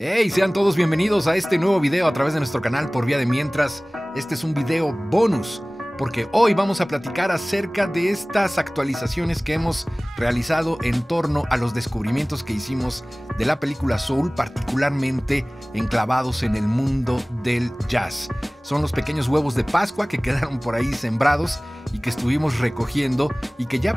Hey, sean todos bienvenidos a este nuevo video a través de nuestro canal por vía de mientras. Este es un video bonus porque hoy vamos a platicar acerca de estas actualizaciones que hemos realizado en torno a los descubrimientos que hicimos de la película Soul, particularmente enclavados en el mundo del jazz. Son los pequeños huevos de Pascua que quedaron por ahí sembrados y que estuvimos recogiendo y que ya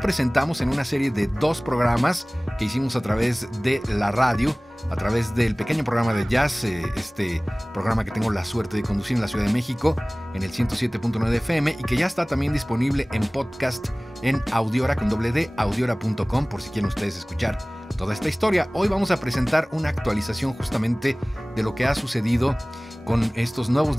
presentamos en una serie de dos programas que hicimos a través de la radio a través del pequeño programa de jazz, eh, este programa que tengo la suerte de conducir en la Ciudad de México en el 107.9 FM y que ya está también disponible en podcast en Audiora con doble D, audiora.com por si quieren ustedes escuchar toda esta historia. Hoy vamos a presentar una actualización justamente de lo que ha sucedido con estos nuevos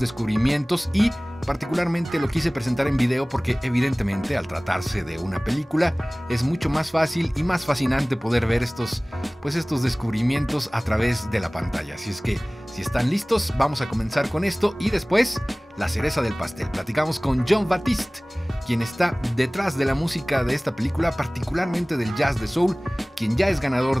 descubrimientos y particularmente lo quise presentar en video porque evidentemente al tratarse de una película es mucho más fácil y más fascinante poder ver estos pues estos descubrimientos a través de la pantalla. Así es que si están listos, vamos a comenzar con esto y después la cereza del pastel. Platicamos con John Batiste, quien está detrás de la música de esta película, particularmente del jazz de soul, quien ya es ganador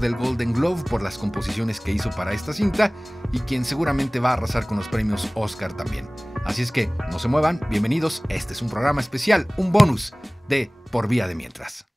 del Golden Globe por las composiciones que hizo para esta cinta y quien seguramente va a arrasar con los premios Oscar también. Así es que no se muevan, bienvenidos, este es un programa especial, un bonus de Por Vía de Mientras.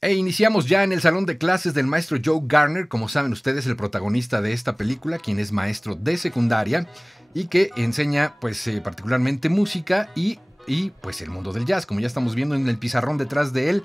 E iniciamos ya en el salón de clases del maestro Joe Garner, como saben ustedes, el protagonista de esta película, quien es maestro de secundaria y que enseña pues eh, particularmente música y, y pues el mundo del jazz, como ya estamos viendo en el pizarrón detrás de él.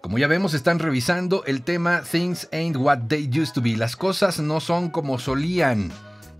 Como ya vemos, están revisando el tema Things Ain't What They Used to Be. Las cosas no son como solían,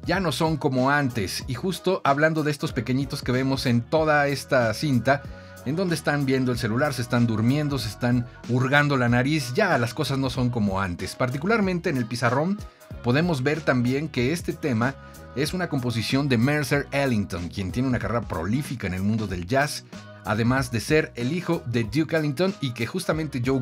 ya no son como antes. Y justo hablando de estos pequeñitos que vemos en toda esta cinta, en donde están viendo el celular, se están durmiendo, se están hurgando la nariz, ya las cosas no son como antes. Particularmente en el pizarrón podemos ver también que este tema es una composición de Mercer Ellington, quien tiene una carrera prolífica en el mundo del jazz, además de ser el hijo de Duke Ellington y que justamente Joe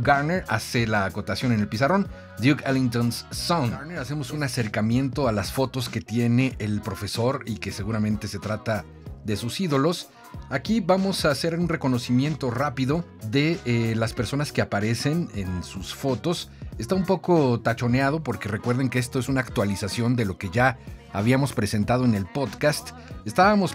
Garner hace la acotación en el pizarrón, Duke Ellington's son. Garner hacemos un acercamiento a las fotos que tiene el profesor y que seguramente se trata de sus ídolos. Aquí vamos a hacer un reconocimiento rápido de eh, las personas que aparecen en sus fotos. Está un poco tachoneado porque recuerden que esto es una actualización de lo que ya habíamos presentado en el podcast. Estábamos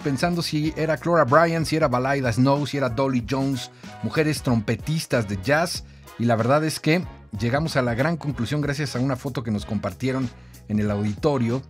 pensando si era Clara Bryan, si era Balaida Snow, si era Dolly Jones, mujeres trompetistas de jazz. Y la verdad es que llegamos a la gran conclusión gracias a una foto que nos compartieron en el auditorio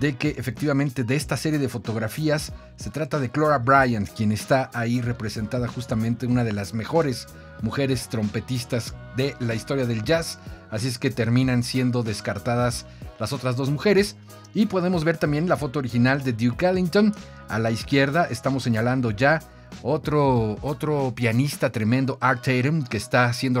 de que efectivamente de esta serie de fotografías se trata de Clara Bryant, quien está ahí representada justamente una de las mejores mujeres trompetistas de la historia del jazz, así es que terminan siendo descartadas las otras dos mujeres. Y podemos ver también la foto original de Duke Ellington, a la izquierda estamos señalando ya otro, otro pianista tremendo, Art Tatum, que está siendo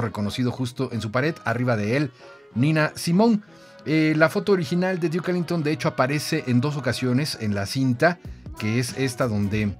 reconocido justo en su pared, arriba de él, Nina Simone. Eh, la foto original de Duke Ellington de hecho aparece en dos ocasiones en la cinta, que es esta donde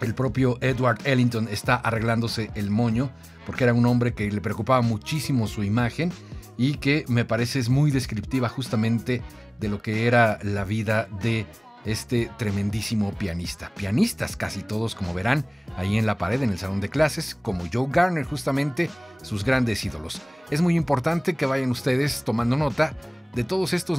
el propio Edward Ellington está arreglándose el moño, porque era un hombre que le preocupaba muchísimo su imagen y que me parece es muy descriptiva justamente de lo que era la vida de este tremendísimo pianista. Pianistas casi todos, como verán, ahí en la pared en el salón de clases, como Joe Garner justamente, sus grandes ídolos. Es muy importante que vayan ustedes tomando nota de todos estos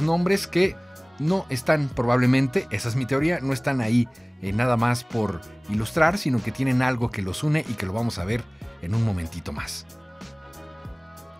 nombres que no están probablemente, esa es mi teoría, no están ahí eh, nada más por ilustrar, sino que tienen algo que los une y que lo vamos a ver en un momentito más.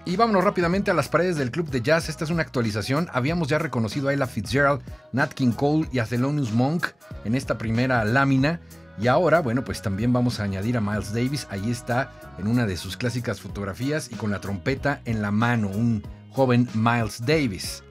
Y vámonos rápidamente a las paredes del club de jazz. Esta es una actualización. Habíamos ya reconocido a Ella Fitzgerald, Nat King Cole y a Thelonious Monk en esta primera lámina. Y ahora, bueno, pues también vamos a añadir a Miles Davis. Ahí está en una de sus clásicas fotografías y con la trompeta en la mano, un joven Miles Davis.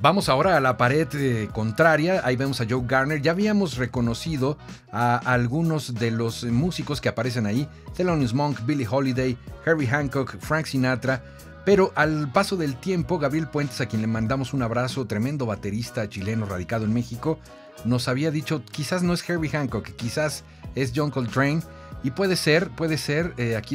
Vamos ahora a la pared eh, contraria, ahí vemos a Joe Garner, ya habíamos reconocido a algunos de los músicos que aparecen ahí, Thelonious Monk, Billie Holiday, Harry Hancock, Frank Sinatra, pero al paso del tiempo, Gabriel Puentes, a quien le mandamos un abrazo, tremendo baterista chileno radicado en México, nos había dicho, quizás no es Harry Hancock, quizás es John Coltrane, y puede ser, puede ser, eh, aquí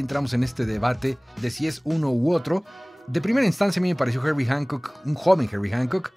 entramos en este debate de si es uno u otro, de primera instancia a mí me pareció Herbie Hancock, un joven Herbie Hancock,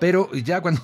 pero ya cuando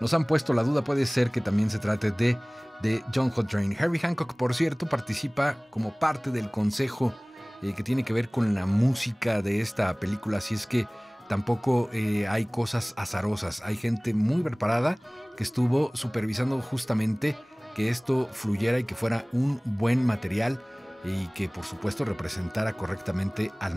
nos han puesto la duda puede ser que también se trate de, de John Coltrane. Herbie Hancock, por cierto, participa como parte del consejo eh, que tiene que ver con la música de esta película, así es que tampoco eh, hay cosas azarosas. Hay gente muy preparada que estuvo supervisando justamente que esto fluyera y que fuera un buen material y que por supuesto representara correctamente al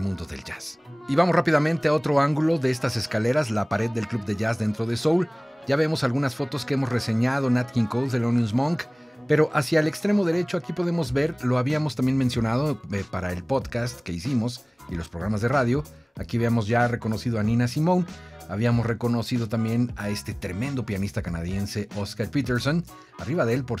mundo del jazz. Y vamos rápidamente a otro ángulo de estas escaleras, la pared del club de jazz dentro de Soul. Ya vemos algunas fotos que hemos reseñado, Nat King Cole, Thelonious Monk, pero hacia el extremo derecho aquí podemos ver, lo habíamos también mencionado eh, para el podcast que hicimos y los programas de radio. Aquí habíamos ya reconocido a Nina Simone, habíamos reconocido también a este tremendo pianista canadiense Oscar Peterson. Arriba de él, por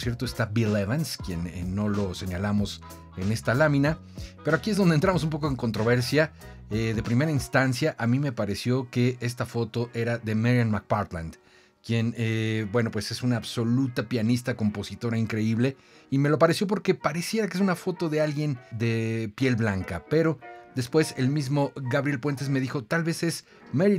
cierto, está Bill Evans, quien eh, no lo señalamos en esta lámina. Pero aquí es donde entramos un poco en controversia. Eh, de primera instancia, a mí me pareció que esta foto era de Marian McPartland quien, eh, bueno, pues es una absoluta pianista, compositora increíble, y me lo pareció porque pareciera que es una foto de alguien de piel blanca, pero después el mismo Gabriel Puentes me dijo, tal vez es Mary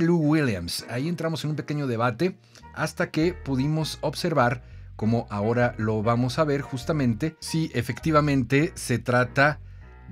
Lou Williams. Ahí entramos en un pequeño debate hasta que pudimos observar, como ahora lo vamos a ver justamente, si efectivamente se trata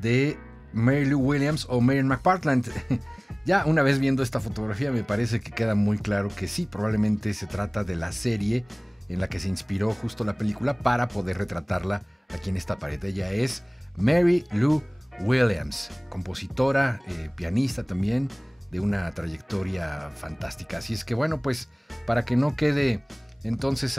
de Mary Lou Williams o Marion McPartland. Ya una vez viendo esta fotografía me parece que queda muy claro que sí, probablemente se trata de la serie en la que se inspiró justo la película para poder retratarla aquí en esta pared. Ella es Mary Lou Williams, compositora, eh, pianista también, de una trayectoria fantástica. Así es que bueno, pues para que no quede entonces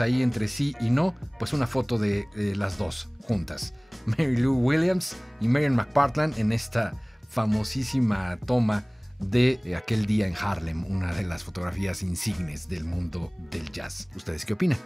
ahí entre sí y no, pues una foto de, de las dos juntas. Mary Lou Williams y Marion McPartland en esta famosísima toma de aquel día en Harlem, una de las fotografías insignes del mundo del jazz. ¿Ustedes qué opinan?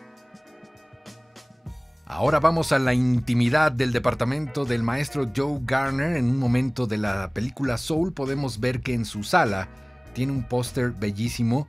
Ahora vamos a la intimidad del departamento del maestro Joe Garner. En un momento de la película Soul podemos ver que en su sala tiene un póster bellísimo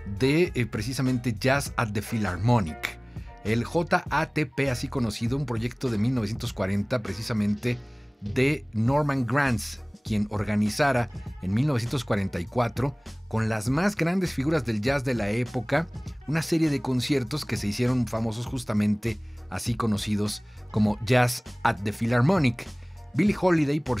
de eh, precisamente Jazz at the Philharmonic. El JATP, así conocido, un proyecto de 1940 precisamente de Norman Granz, quien organizara en 1944 con las más grandes figuras del jazz de la época una serie de conciertos que se hicieron famosos justamente así conocidos como Jazz at the Philharmonic. Billie Holiday, por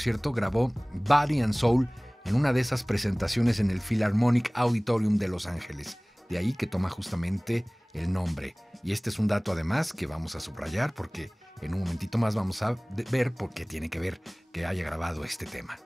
cierto, grabó Body and Soul en una de esas presentaciones en el Philharmonic Auditorium de Los Ángeles. De ahí que toma justamente el nombre. Y este es un dato además que vamos a subrayar porque en un momentito más vamos a ver por qué tiene que ver que haya grabado este tema.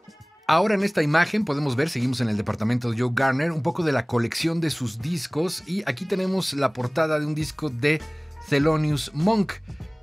Ahora en esta imagen podemos ver, seguimos en el departamento de Joe Garner, un poco de la colección de sus discos y aquí tenemos la portada de un disco de Thelonious Monk,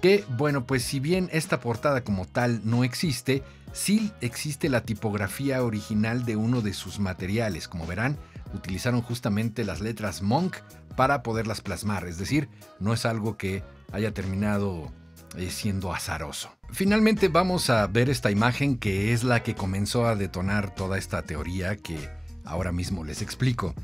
que bueno, pues si bien esta portada como tal no existe, sí existe la tipografía original de uno de sus materiales. Como verán, utilizaron justamente las letras Monk para poderlas plasmar, es decir, no es algo que haya terminado eh, siendo azaroso. Finalmente vamos a ver esta imagen que es la que comenzó a detonar toda esta teoría que ahora mismo les explico.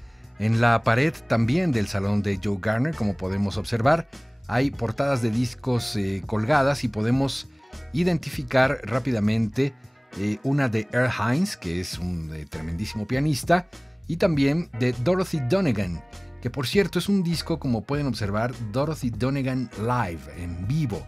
En la pared también del salón de Joe Garner, como podemos observar, hay portadas de discos eh, colgadas y podemos identificar rápidamente eh, una de Earl Hines, que es un tremendísimo pianista, y también de Dorothy Donegan, que por cierto es un disco, como pueden observar, Dorothy Donegan Live, en vivo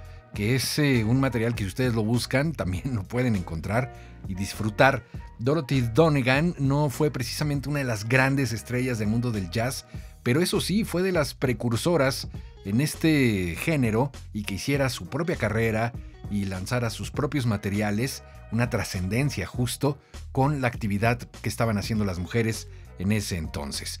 que es eh, un material que si ustedes lo buscan también lo pueden encontrar y disfrutar. Dorothy Donegan no fue precisamente una de las grandes estrellas del mundo del jazz, pero eso sí, fue de las precursoras en este género y que hiciera su propia carrera y lanzara sus propios materiales, una trascendencia justo con la actividad que estaban haciendo las mujeres en ese entonces.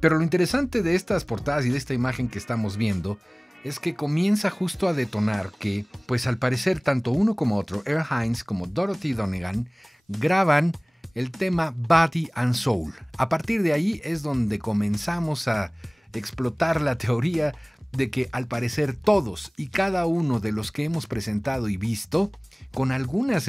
Pero lo interesante de estas portadas y de esta imagen que estamos viendo es que comienza justo a detonar que, pues al parecer tanto uno como otro, Earl Hines como Dorothy Donegan, graban el tema Body and Soul. A partir de ahí es donde comenzamos a explotar la teoría de que al parecer todos y cada uno de los que hemos presentado y visto, con algunas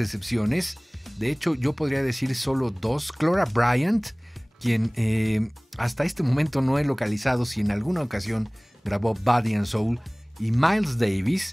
excepciones, de hecho yo podría decir solo dos, Clora Bryant, quien eh, hasta este momento no he localizado si en alguna ocasión grabó Body and Soul, y Miles Davis,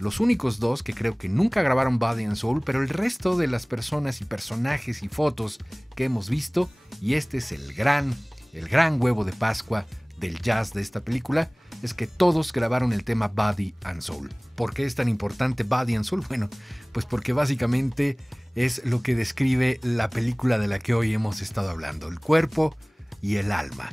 los únicos dos que creo que nunca grabaron Body and Soul, pero el resto de las personas y personajes y fotos que hemos visto, y este es el gran, el gran huevo de Pascua del jazz de esta película, es que todos grabaron el tema Body and Soul. ¿Por qué es tan importante Body and Soul? Bueno, pues porque básicamente es lo que describe la película de la que hoy hemos estado hablando. El cuerpo, y el alma,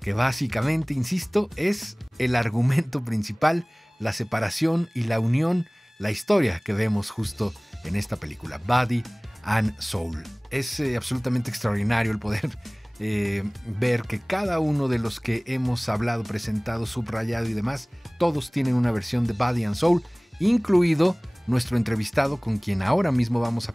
que básicamente, insisto, es el argumento principal, la separación y la unión, la historia que vemos justo en esta película, Body and Soul. Es eh, absolutamente extraordinario el poder eh, ver que cada uno de los que hemos hablado, presentado, subrayado y demás, todos tienen una versión de Body and Soul, incluido nuestro entrevistado con quien ahora mismo vamos a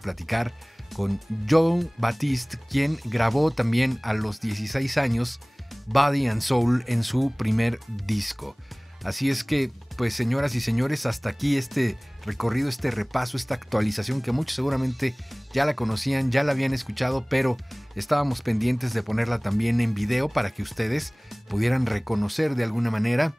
platicar, con John Batiste, quien grabó también a los 16 años Body and Soul en su primer disco. Así es que, pues señoras y señores, hasta aquí este recorrido, este repaso, esta actualización que muchos seguramente ya la conocían, ya la habían escuchado, pero estábamos pendientes de ponerla también en video para que ustedes pudieran reconocer de alguna manera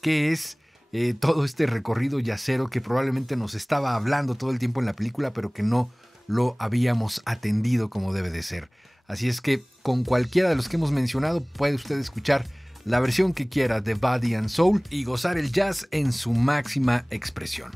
qué es eh, todo este recorrido yacero que probablemente nos estaba hablando todo el tiempo en la película, pero que no lo habíamos atendido como debe de ser. Así es que con cualquiera de los que hemos mencionado puede usted escuchar la versión que quiera de Body and Soul y gozar el jazz en su máxima expresión.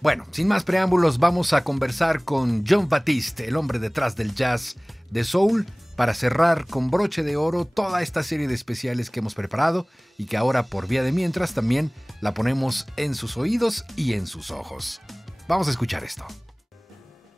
Bueno, sin más preámbulos, vamos a conversar con John Batiste, el hombre detrás del jazz de Soul, para cerrar con broche de oro toda esta serie de especiales que hemos preparado y que ahora por vía de mientras también la ponemos en sus oídos y en sus ojos. Vamos a escuchar esto.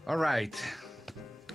All right.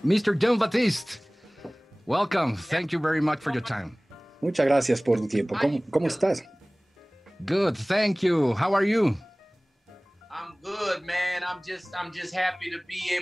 Mr. John Batiste, welcome. Thank you very much for your time. Muchas gracias por tu tiempo. ¿Cómo, cómo estás? Good, thank you. How are you?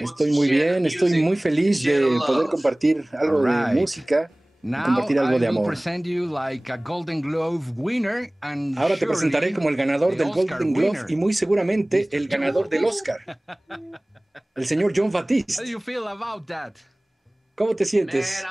Estoy muy bien, estoy muy feliz de poder compartir algo de música, compartir algo de amor. Ahora te presentaré como el ganador del Golden Globe y muy seguramente el ganador del Oscar, el señor John Batiste. ¿Cómo te sientes?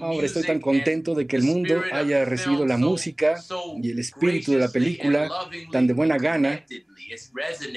Hombre, estoy tan contento de que el mundo haya recibido la música y el espíritu de la película tan de buena gana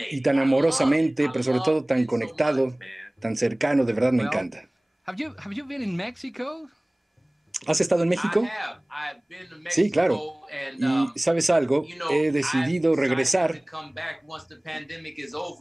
y tan amorosamente, pero sobre todo tan conectado, tan cercano, de verdad me encanta. ¿Has estado en México? Sí, claro. Y um, sabes algo, he decidido regresar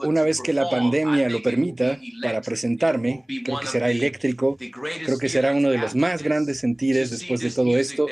una vez que la pandemia lo permita para presentarme. Creo que será eléctrico. Creo que será uno de los más grandes sentires después de todo esto,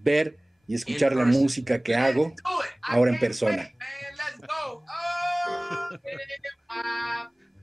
ver y escuchar la música que hago ahora en persona.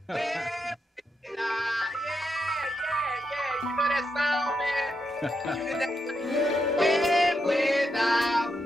that song, man. you that. Without.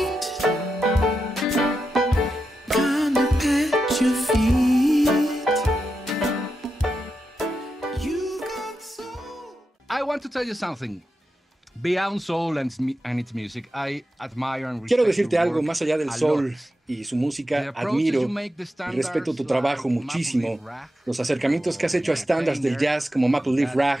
Quiero decirte algo más allá del soul y su música. Admiro y respeto tu trabajo muchísimo. Los acercamientos que has hecho a estándares del jazz como Maple Leaf Rag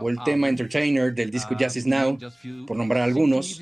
o el tema Entertainer del disco Jazz is Now, por nombrar algunos.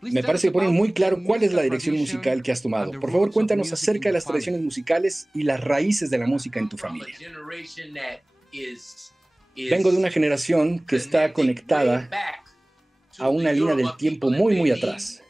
Me parece que ponen muy claro cuál es la dirección musical que has tomado. Por favor, cuéntanos acerca de las tradiciones musicales y las raíces de la música en tu familia. Vengo de una generación que está conectada a una línea del tiempo muy, muy atrás.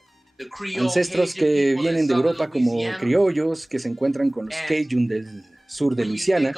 Ancestros que vienen de Europa como criollos, que se encuentran con los Cajun del sur de Luisiana.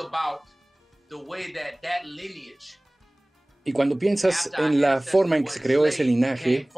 Y cuando piensas en la forma en que se creó ese linaje,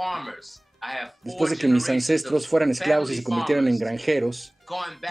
después de que mis ancestros fueran esclavos y se convirtieron en granjeros,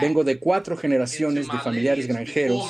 Vengo de cuatro generaciones de familiares granjeros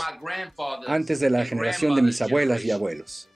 antes de la generación de mis abuelas y abuelos.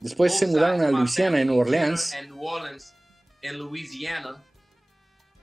Después se mudaron a Luisiana, en Nueva Orleans.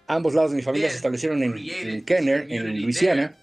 Ambos lados de mi familia se establecieron en, Kenner, en Luisiana,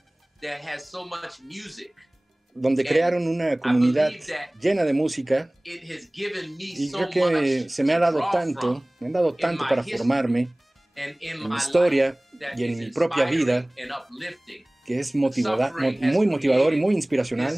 donde crearon una comunidad llena de música y creo que se me ha dado tanto, me han dado tanto para formarme en mi historia y en mi propia vida, que es motivada, muy motivador y muy inspiracional.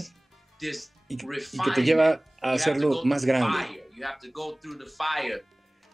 y, que te lleva a hacerlo más grande.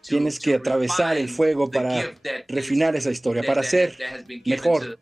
Tienes que atravesar el fuego para refinar esa historia, para hacer mejor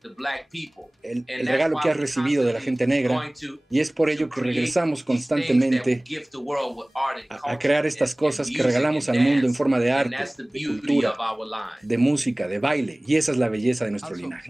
el, regalo que has recibido de la gente negra. Y es por ello que regresamos constantemente a, crear estas cosas que regalamos al mundo en forma de arte, de cultura, de música, de baile. Y esa es la belleza de nuestro linaje.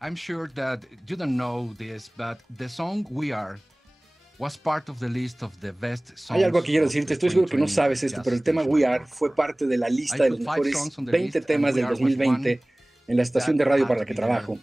I'm sure that you don't know this, but the song We Are hay algo que quiero decirte, estoy seguro que no sabes esto, pero el tema We Are fue parte de la lista de los mejores 20 temas del 2020 en la estación de radio para la que trabajo.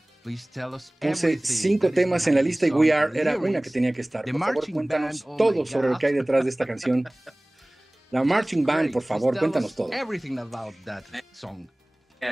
Puse cinco temas en la lista y We Are era una que tenía que estar. Por favor, cuéntanos todo sobre lo que hay detrás de esta canción. La Marching Band, por favor, cuéntanos todo.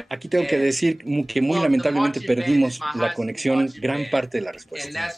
Aquí tengo que decir que muy lamentablemente perdimos la conexión gran parte de la respuesta.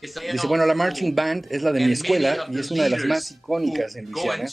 Dice, bueno, la marching band es la de mi escuela y es una de las más icónicas en Luisiana.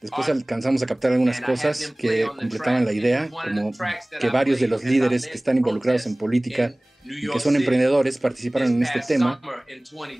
Después alcanzamos a captar algunas cosas que completaban la idea, como que varios de los líderes que están involucrados en política y que son emprendedores participaron en este tema.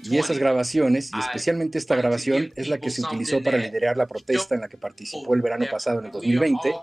Y esas grabaciones, y especialmente esta grabación, es la que se utilizó para liderar la protesta en la que participó el verano pasado en el 2020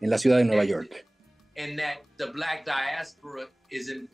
en la ciudad de Nueva York.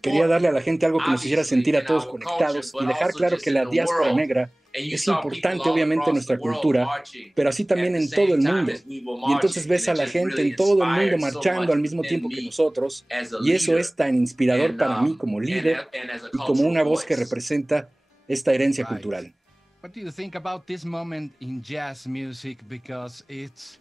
Quería darle a la gente algo que nos hiciera sentir a todos conectados y dejar claro que la diáspora negra es importante obviamente en nuestra cultura, pero así también en todo el mundo. Y entonces ves a la gente en todo el mundo marchando al mismo tiempo que nosotros, y eso es tan inspirador para mí como líder y como una voz que representa esta herencia cultural. What do you think about this moment in jazz music because it's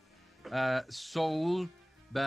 uh, soul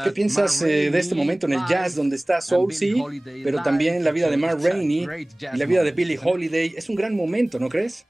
¿Qué piensas eh, de este momento en el jazz donde está Soul, sí, pero también la vida de Mark Rainey y la vida de Billie Holiday? Es un gran momento, ¿no crees?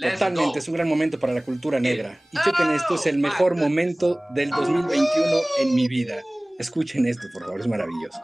Totalmente, es un gran momento para la cultura negra. Y chequen esto, es el mejor momento del 2021 en mi vida. Escuchen esto, por favor, es maravilloso.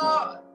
y'all.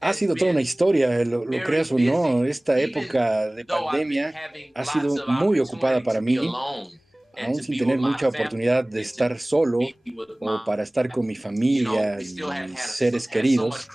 Ha sido toda una historia, lo, creas o no. Esta época de pandemia ha sido muy ocupada para mí, aún sin tener mucha oportunidad de estar solo o para estar con mi familia y mis seres queridos.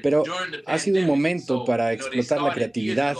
Pero ha sido un momento para explotar la creatividad.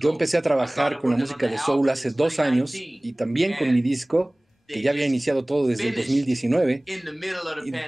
Yo empecé a trabajar con la música de soul hace dos años y también con mi disco que ya había iniciado todo desde el 2019,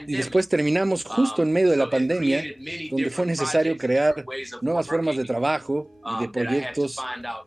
y, después terminamos justo en medio de la pandemia, donde fue necesario crear nuevas formas de trabajo y de proyectos,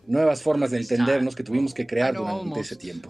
nuevas formas de entendernos que tuvimos que crear durante ese tiempo.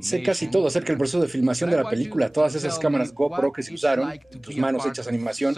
Sé casi todo acerca del proceso de filmación de la película, todas esas cámaras GoPro que se usaron, tus manos hechas animación,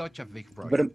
pero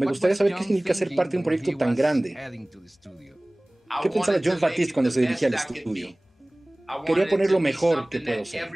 me gustaría saber qué significa ser parte de un proyecto tan grande. ¿Qué pensaba John Batiste cuando se dirigía al estudio? Quería poner lo mejor que puedo ser.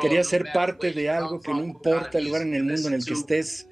Quería ser parte de algo que no importa el lugar en el mundo en el que estés,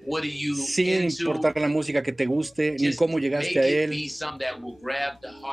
sin importar la música que te guste ni cómo llegaste a él.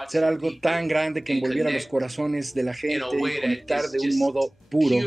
Ser algo tan grande que envolviera los corazones de la gente y conectar de un modo puro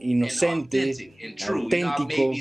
inocente, auténtico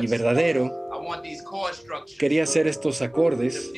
y verdadero, quería hacer estos acordes,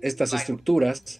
estas estructuras,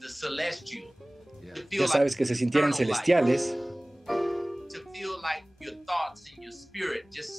ya sabes, que se sintieran celestiales,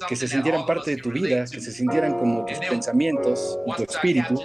que se sintieran parte de tu vida, que se sintieran como tus pensamientos y tu espíritu,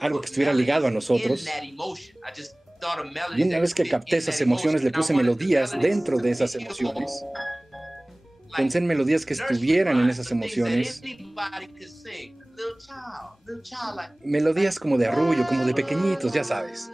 algo que estuviera ligado a nosotros. Y una vez que capté esas emociones, le puse melodías dentro de esas emociones. Pensé en melodías que estuvieran en esas emociones. Melodías como de arrullo, como de pequeñitos, ya sabes.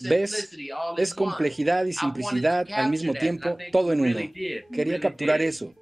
¿Ves? Es complejidad y simplicidad al mismo tiempo, todo en uno. Quería capturar eso.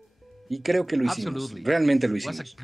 Y creo que lo hicimos. Realmente lo hicimos.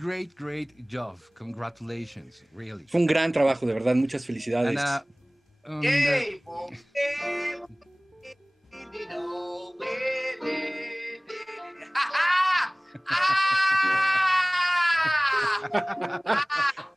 Fue un gran trabajo, de verdad. Muchas felicidades.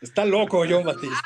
Está loco, John Batista.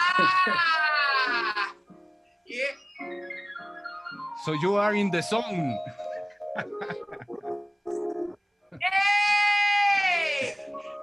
So you are in the zone.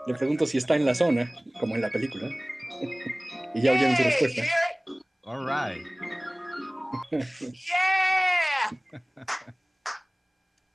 Le pregunto si está en la zona, como en la película. y ya oyeron su respuesta. All right. yeah.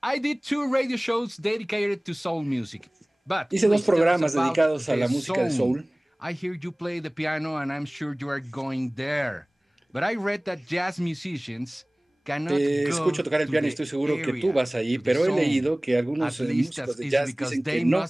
I did two radio shows dedicated to soul music. But Hice dos programas dedicados a la música de soul. I hear you play the piano and I'm sure you are going there. But I read that jazz musicians te escucho tocar el piano y estoy seguro que tú vas ahí, pero he leído que algunos músicos de jazz dicen que no,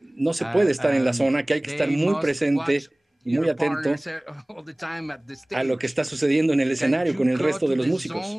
no se puede estar en la zona, que hay que estar muy presente y muy atento a lo que está sucediendo en el escenario con el resto de los músicos.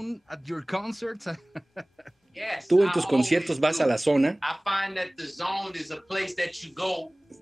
Tú en tus conciertos vas a la zona.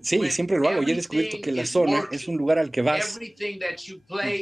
Sí, siempre lo hago. Y he descubierto que la zona es un lugar al que vas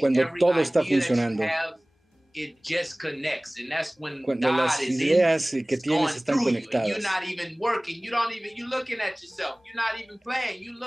cuando todo está funcionando cuando las ideas que tienes están conectadas.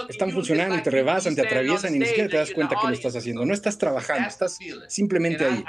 Están funcionando te rebasan, te atraviesan y ni siquiera te das cuenta que lo estás haciendo. No estás trabajando, estás simplemente ahí.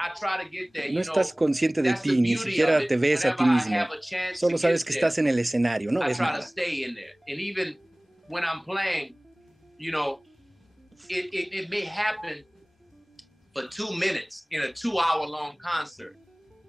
No estás consciente de ti, ni siquiera te ves a ti mismo. Solo sabes que estás en el escenario, no ves nada. you know, it, it, it may happen for two minutes in a two hour long concert.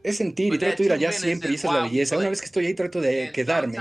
Es sentir y trato de ir allá siempre y esa es la belleza. Una vez que estoy ahí trato de quedarme.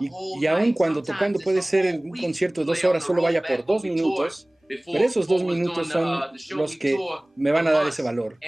Y, y aun cuando tocando puede ser en un concierto de dos horas, solo vaya por dos minutos. Pero esos dos minutos son uh, los que me van a dar ese valor.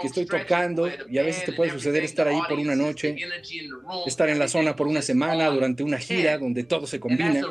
Que estoy tocando y a veces te puede suceder estar ahí por una noche, estar en la zona por una semana durante una gira donde todo se combina.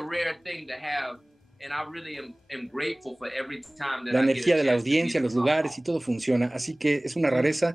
La energía de la audiencia, los lugares y todo funciona. Así que es una rareza,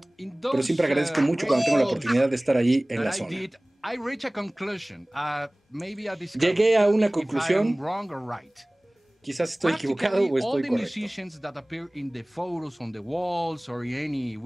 pero siempre agradezco mucho cuando tengo la oportunidad de estar allí en la zona. Llegué a una conclusión. Quizás estoy equivocado o estoy correcto.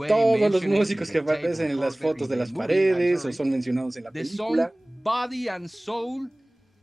Todos los músicos que aparecen en las fotos de las paredes o son mencionados en la película.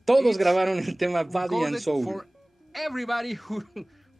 Todos grabaron el tema Body and Soul everybody who,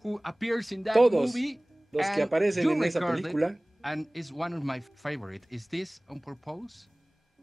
who appears in that Todos movie los que aparecen en esa película. And is one of my favorite. Is this on purpose?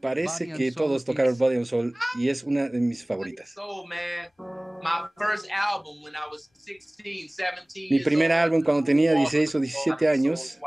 Parece que todos tocaron Body and Soul y es una de mis favoritas. Mi primer álbum cuando tenía 16 o 17 años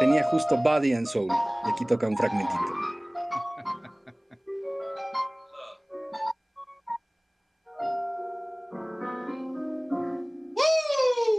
tenía justo Body and Soul y aquí toca un fragmentito.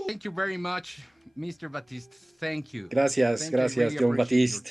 Thank you very much, Mr. Batiste. Thank you. Gracias, Thank gracias, really John Batiste.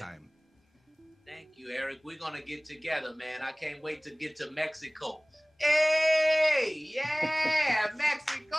Thank you, Eric. We're gonna get together, man. I can't wait to get to Mexico. Hey, yeah, Mexico.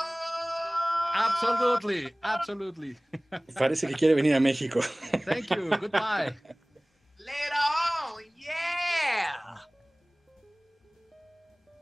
Absolutely, absolutely. Parece que quiere venir a México. Thank you. Goodbye.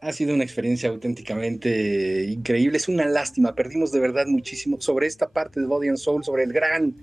Ha sido una experiencia auténticamente increíble. Es una lástima. Perdimos de verdad muchísimo sobre esta parte de Body and Soul, sobre el gran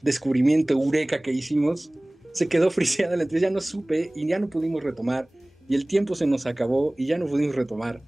descubrimiento eureka que hicimos. Se quedó friseada la entrevista, ya no supe y ya no pudimos retomar. Y el tiempo se nos acabó y ya no pudimos retomar.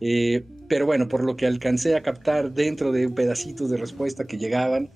Eh, pero bueno, por lo que alcancé a captar dentro de pedacitos de respuesta que llegaban,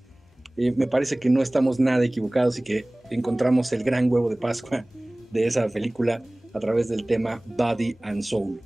eh, me parece que no estamos nada equivocados y que encontramos el gran huevo de Pascua de esa película a través del tema Body and Soul.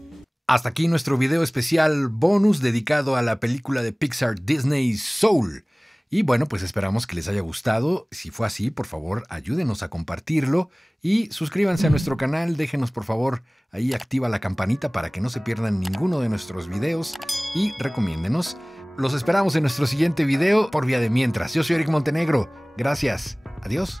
Hasta aquí nuestro video especial bonus dedicado a la película de Pixar Disney Soul. Y bueno, pues esperamos que les haya gustado. Si fue así, por favor, ayúdenos a compartirlo y suscríbanse a nuestro canal. Déjenos, por favor, ahí activa la campanita para que no se pierdan ninguno de nuestros videos y recomiéndenos. Los esperamos en nuestro siguiente video por vía de mientras. Yo soy Eric Montenegro. Gracias. Adiós.